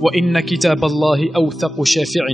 وإن كتاب الله أوثق شافع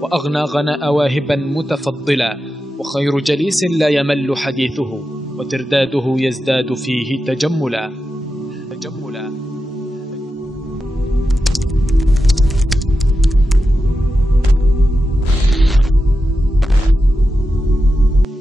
وأغنى غناء واهبا متفضلا وخير جليس لا يمل حديثه وترداده يزداد فيه تجملا. تجملا.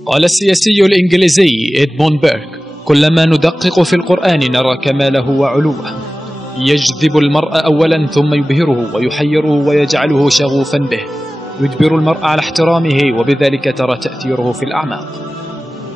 قال السياسي الإنجليزي إدمون بيرك كلما ندقق في القرآن نرى كماله وعلوه. يجذب المرء أولا ثم يبهره ويحيره ويجعله شغوفا به. يجبر المرء على احترامه وبذلك ترى تأثيره في الأعماق.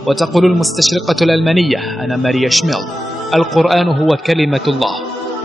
وتقول المستشرقة الألمانية أنا ماريا شميل القرآن هو كلمة الله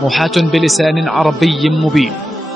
موحاة بلسان عربي مبين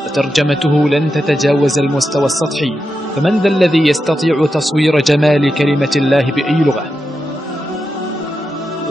وترجمته لن تتجاوز المستوى السطحي فمن ذا الذي يستطيع تصوير جمال كلمة الله بأي لغة؟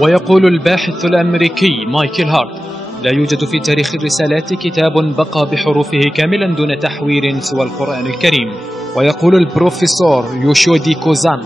ويقول الباحث الأمريكي مايكل هارت لا يوجد في تاريخ الرسالات كتاب بقي بحروفه كاملا دون تحوير سوى القرآن الكريم. ويقول البروفيسور يوشودي كوزان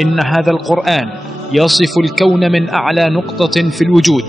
إن هذا القرآن يصف الكون من أعلى نقطة في الوجود.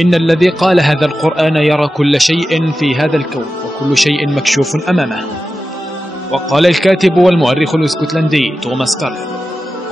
إن الذي قال هذا القرآن يرى كل شيء في هذا الكون وكل شيء مكشوف أمامه. وقال الكاتب والمؤرخ الإسكتلندي توماس كارل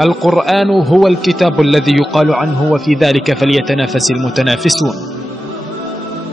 القرآن هو الكتاب الذي يقال عنه وفي ذلك فليتنافس المتنافسون.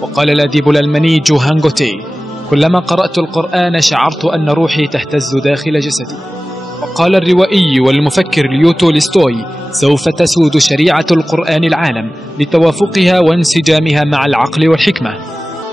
وقال الأديب الألماني جوهان غوتي كلما قرأت القرآن شعرت أن روحي تهتز داخل جسدي. وقال الروائي والمفكر ليو تولستوي سوف تسود شريعة القرآن العالم لتوافقها وانسجامها مع العقل والحكمة.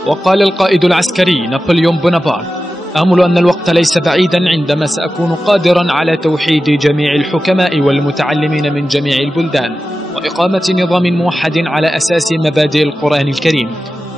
وقال القائد العسكري نابليون بونابرت آمل أن الوقت ليس بعيدا عندما سأكون قادرا على توحيد جميع الحكماء والمتعلمين من جميع البلدان وإقامة نظام موحد على أساس مبادئ القرآن الكريم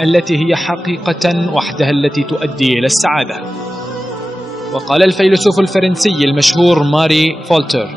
التي هي حقيقة وحدها التي تؤدي إلى السعادة. وقال الفيلسوف الفرنسي المشهور ماري فولتر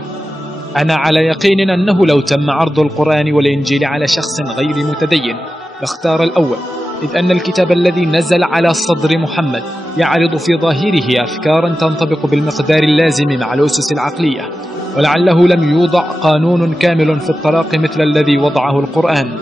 أنا على يقين أنه لو تم عرض القرآن والإنجيل على شخص غير متدين لاختار الأول إذ أن الكتاب الذي نزل على صدر محمد يعرض في ظاهره أفكارا تنطبق بالمقدار اللازم مع الأسس العقلية ولعله لم يوضع قانون كامل في الطلاق مثل الذي وضعه القرآن.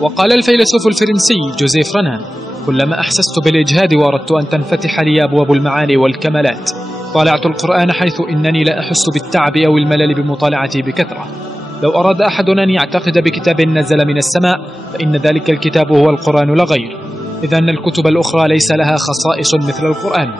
وقال الفيلسوف الفرنسي جوزيف رنان كلما أحسست بالإجهاد وأردت أن تنفتح لي أبواب المعاني والكمالات طالعت القرآن حيث إنني لا أحس بالتعب أو الملل بمطالعته بكثرة. لو أراد أحد أن يعتقد بكتاب نزل من السماء فإن ذلك الكتاب هو القرآن لا غير. إذ أن الكتب الأخرى ليس لها خصائص مثل القرآن.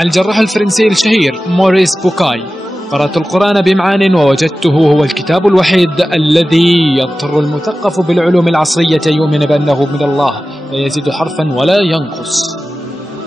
الجراح الفرنسي الشهير موريس بوكاي. قرأت القرآن بإمعان ووجدته هو الكتاب الوحيد الذي يضطر المثقف بالعلوم العصرية يؤمن بأنه من الله لا يزيد حرفا ولا ينقص.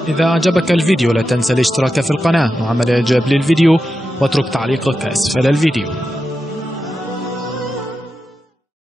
إذا أعجبك الفيديو لا تنسى الاشتراك في القناة وعمل إعجاب للفيديو واترك تعليقك أسفل الفيديو.